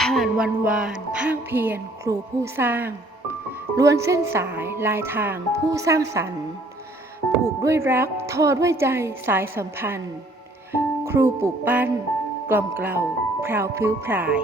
ผ่านวันวานภาคเพียรครูผู้สร้าง ล้วนเส้นสายลายทางผู้สร้างสรรค์ ผูกด้วยรักทอด้วยใจสายสัมพันธ์ ครูปลูกปั้น กล่อมเกลาพราวพริ้วพราย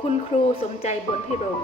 คุณครูสมใจบนพิรม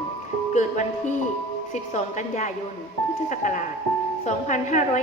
เกิดวันที่ 12 กันยายน พุทธศักราช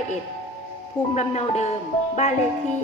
2501 ภูมิลำเนาเดิม บ้านเลขที่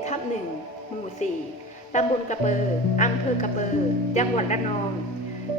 1ทับ1หมู่ 4 ตำบลกระเปออำเภอกระเปอจังหวัดระนอง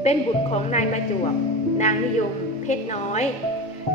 เป็นบุตรของนายประจวบ นางนิยม เพชรน้อย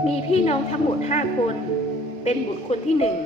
มีพี่น้องทั้งหมด 5 คน เป็นบุตรคนที่หนึ่ง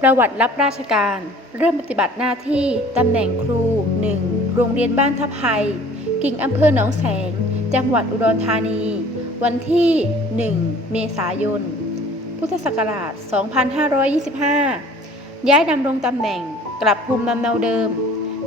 ประวัติรับราชการ เริ่มปฏิบัติหน้าที่ตำแหน่งครู 1. โรงเรียนบ้านทับไฮกิ่งอำเภอหนองแสง จังหวัดอุดรธานี วันที่ 1 เมษายน พุทธศักราช 2525 ย้ายดำรงตำแหน่งกลับภูมิลำเนาเดิม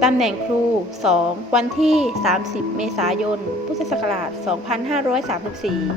ตำแหน่งครู 2 วันที่ 30 เมษายน พุทธศักราช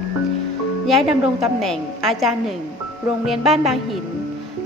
2534 ย้ายดำรงตำแหน่งอาจารย์หนึ่งโรงเรียนบ้านบางหิน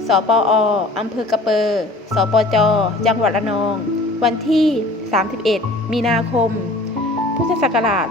สปออำเภอกระเปอสปจ จังหวัดระนอง วันที่ 31 มีนาคม พุทธศักราช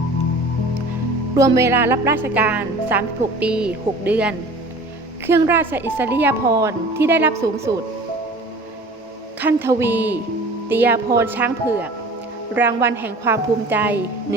2534 รวมเวลารับราชการ 36 ปี 6 เดือน เครื่องราชอิสริยาภรณ์ที่ได้รับสูงสุด ขั้นทวี ติยาพรช้างเผือก รางวัลแห่งความภูมิใจ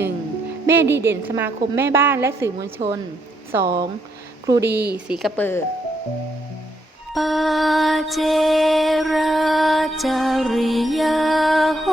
1. แม่ดีเด่นสมาคมแม่บ้านและสื่อมวลชน 2. ครูดีสีกระเปิดปาเจราจาริยาโห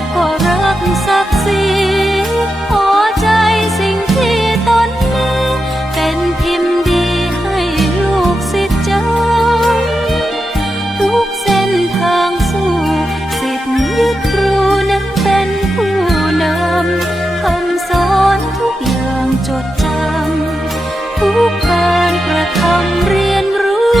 ทุกการกระทำเรียนรู้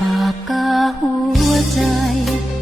ปากกาหัวใจ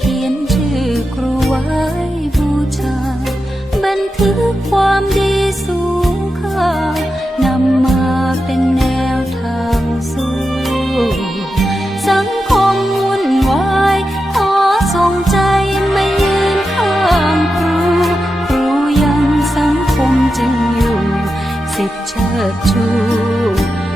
เขียนชื่อครูไว้บูชา บันทึกความดี